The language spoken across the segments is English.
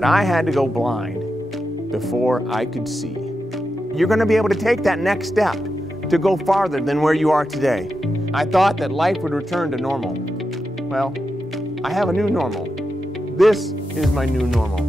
But I had to go blind before I could see. You're going to be able to take that next step to go farther than where you are today. I thought that life would return to normal. Well, I have a new normal. This is my new normal.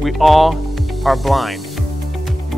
We all are blind.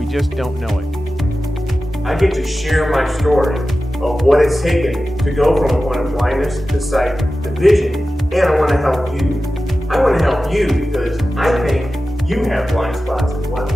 We just don't know it. I get to share my story of what it's taken to go from a point of blindness to sight to vision, and I want to help you. I want to help you because I think you have blind spots as well.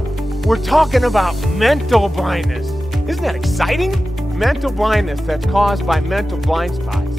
We're talking about mental blindness. Isn't that exciting? Mental blindness that's caused by mental blind spots.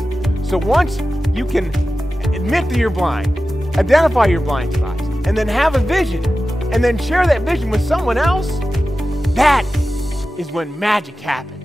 So once you can admit that you're blind, identify your blind spots, and then have a vision, and then share that vision with someone else, that is when magic happens.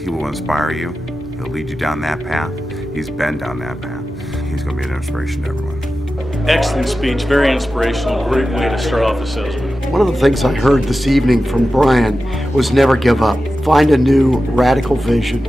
He will inspire you. He'll lead you down that path. He's been down that path. He's going to be an inspiration to everyone. Excellent speech, very inspirational, great way to start off a salesman. One of the things I heard this evening from Brian was never give up. Find a new radical vision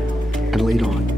and lead on.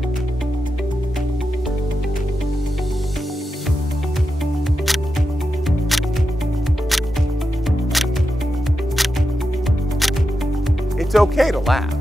It's okay to laugh.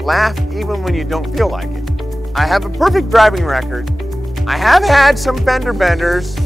Laugh even when you don't feel like it. I have a perfect driving record. I have had some fender benders.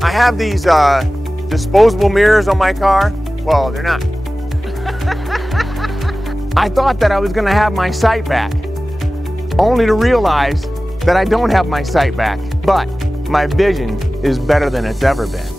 I have these uh, disposable mirrors on my car. Well, they're not. I thought that I was going to have my sight back, only to realize that I don't have my sight back. But my vision is better than it's ever been.